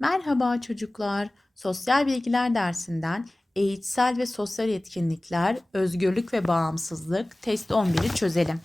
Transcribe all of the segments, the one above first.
Merhaba çocuklar. Sosyal bilgiler dersinden eğitsel ve sosyal etkinlikler, özgürlük ve bağımsızlık test 11'i çözelim.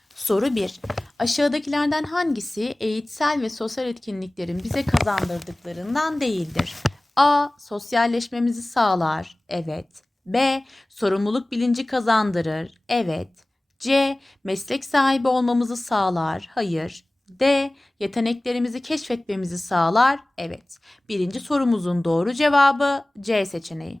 Soru 1. Aşağıdakilerden hangisi eğitsel ve sosyal etkinliklerin bize kazandırdıklarından değildir? A. Sosyalleşmemizi sağlar. Evet. B. Sorumluluk bilinci kazandırır. Evet. C. Meslek sahibi olmamızı sağlar. Hayır. D. Yeteneklerimizi keşfetmemizi sağlar. Evet. Birinci sorumuzun doğru cevabı C seçeneği.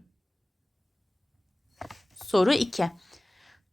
Soru 2.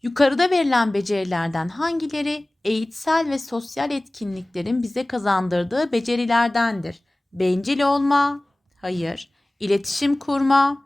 Yukarıda verilen becerilerden hangileri eğitsel ve sosyal etkinliklerin bize kazandırdığı becerilerdendir? Bencil olma? Hayır. İletişim kurma?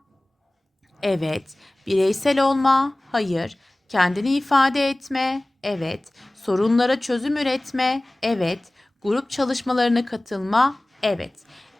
Evet. Bireysel olma? Hayır. Kendini ifade etme? Evet. Sorunlara çözüm üretme? Evet. Grup çalışmalarına katılma? Evet.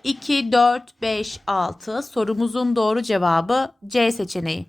2, 4, 5, 6 sorumuzun doğru cevabı C seçeneği.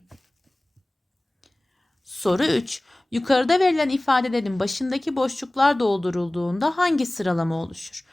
Soru 3. Yukarıda verilen ifadelerin başındaki boşluklar doldurulduğunda hangi sıralama oluşur?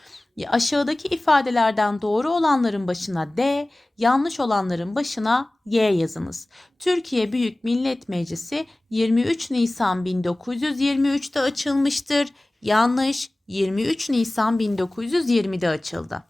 Aşağıdaki ifadelerden doğru olanların başına D, yanlış olanların başına Y yazınız. Türkiye Büyük Millet Meclisi 23 Nisan 1923'te açılmıştır. Yanlış 23 Nisan 1920'de açıldı.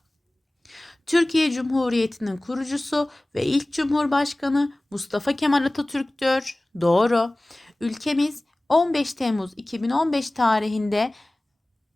Türkiye Cumhuriyeti'nin kurucusu ve ilk Cumhurbaşkanı Mustafa Kemal Atatürk'tür. Doğru. Ülkemiz 15 Temmuz 2015 tarihinde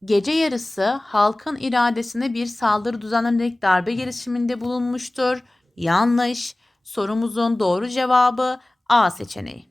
gece yarısı halkın iradesine bir saldırı düzenlenerek darbe girişiminde bulunmuştur. Yanlış. Sorumuzun doğru cevabı A seçeneği.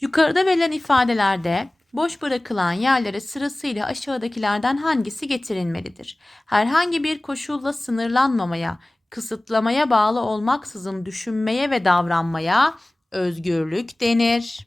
Yukarıda verilen ifadelerde boş bırakılan yerlere sırasıyla aşağıdakilerden hangisi getirilmelidir? Herhangi bir koşulla sınırlanmamaya, kısıtlamaya bağlı olmaksızın düşünmeye ve davranmaya özgürlük denir.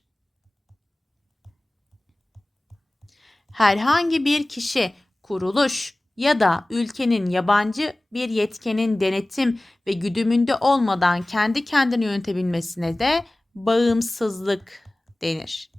Herhangi bir kişi, kuruluş ya da ülkenin yabancı bir yetkenin denetim ve güdümünde olmadan kendi kendini yönetebilmesine de bağımsızlık denir.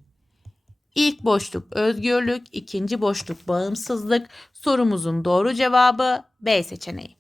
İlk boşluk özgürlük, ikinci boşluk bağımsızlık. Sorumuzun doğru cevabı B seçeneği.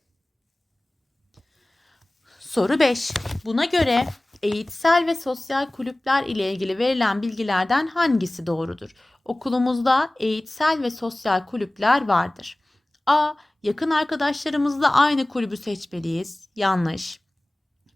Soru 5. Buna göre eğitsel ve sosyal kulüpler ile ilgili verilen bilgilerden hangisi doğrudur? Okulumuzda eğitsel ve sosyal kulüpler vardır. A. Yakın arkadaşlarımızla aynı kulübü seçmeliyiz. Yanlış.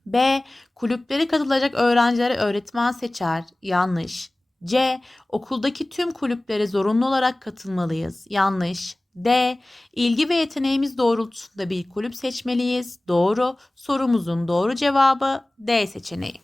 B. Kulüplere katılacak öğrencilere öğretmen seçer. Yanlış. C. Okuldaki tüm kulüplere zorunlu olarak katılmalıyız. Yanlış. D. İlgi ve yeteneğimiz doğrultusunda bir kulüp seçmeliyiz. Doğru. Sorumuzun doğru cevabı D seçeneği.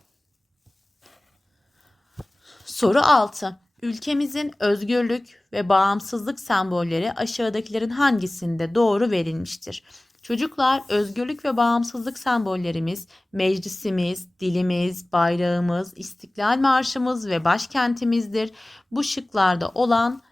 Soru 6. Ülkemizin özgürlük ve bağımsızlık sembolleri aşağıdakilerin hangisinde doğru verilmiştir? Çocuklar özgürlük ve bağımsızlık sembollerimiz meclisimiz, dilimiz, bayrağımız, istiklal marşımız ve başkentimizdir. Bu şıklarda olan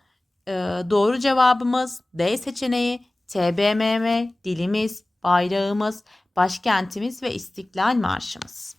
doğru cevabımız D seçeneği TBMM, dilimiz, bayrağımız, başkentimiz ve istiklal marşımız.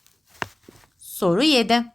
Soru 7.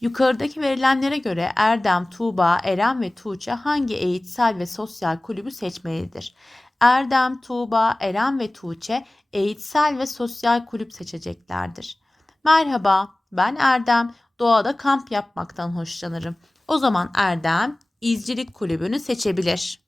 Yukarıdaki verilenlere göre Erdem, Tuğba, Eren ve Tuğçe hangi eğitsel ve sosyal kulübü seçmelidir? Erdem, Tuğba, Eren ve Tuğçe eğitsel ve sosyal kulüp seçeceklerdir. Merhaba, ben Erdem. Doğada kamp yapmaktan hoşlanırım. O zaman Erdem izcilik kulübünü seçebilir.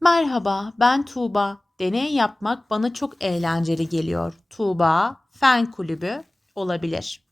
Merhaba, ben Tuğba. Deney yapmak bana çok eğlenceli geliyor. Tuğba, fen kulübü olabilir.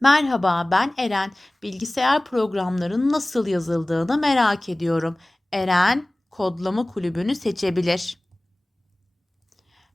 Merhaba, ben Eren. Bilgisayar programlarının nasıl yazıldığını merak ediyorum. Eren kodlama kulübünü seçebilir.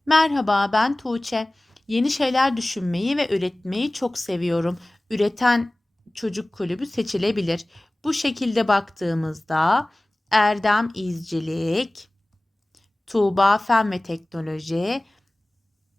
Merhaba ben Tuğçe. Yeni şeyler düşünmeyi ve üretmeyi çok seviyorum. Üreten çocuk kulübü seçilebilir. Bu şekilde baktığımızda Erdem İzcilik, Tuğba Fen ve Teknoloji,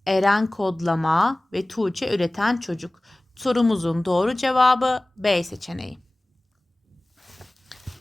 Eren Kodlama ve Tuğçe Üreten Çocuk. Sorumuzun doğru cevabı B seçeneği.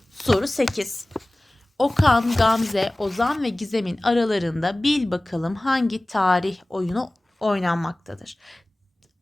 Soru 8. Okan, Gamze, Ozan ve Gizem'in aralarında bil bakalım hangi tarih oyunu oynanmaktadır.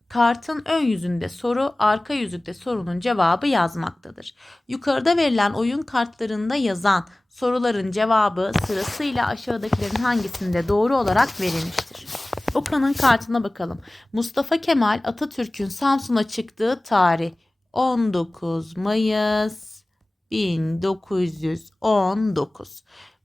Kartın ön yüzünde soru, arka yüzünde sorunun cevabı yazmaktadır. Yukarıda verilen oyun kartlarında yazan soruların cevabı sırasıyla aşağıdakilerin hangisinde doğru olarak verilmiştir? Okan'ın kartına bakalım. Mustafa Kemal Atatürk'ün Samsun'a çıktığı tarih 19 Mayıs 1919.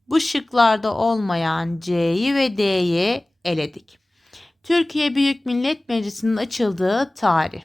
Bu şıklarda olmayan C'yi ve D'yi eledik. Türkiye Büyük Millet Meclisi'nin açıldığı tarih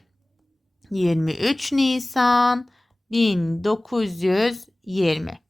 23 Nisan 1920.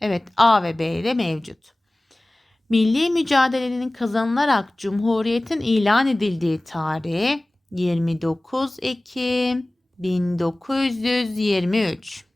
Evet A ve B de mevcut. Milli mücadelenin kazanılarak Cumhuriyet'in ilan edildiği tarih 29 Ekim 1923.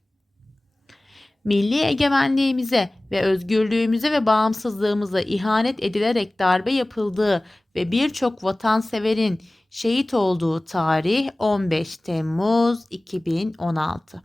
Milli egemenliğimize ve özgürlüğümüze ve bağımsızlığımıza ihanet edilerek darbe yapıldığı ve birçok vatanseverin şehit olduğu tarih 15 Temmuz 2016.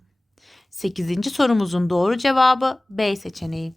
8. sorumuzun doğru cevabı B seçeneği.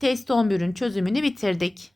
Test 11'ün çözümünü bitirdik.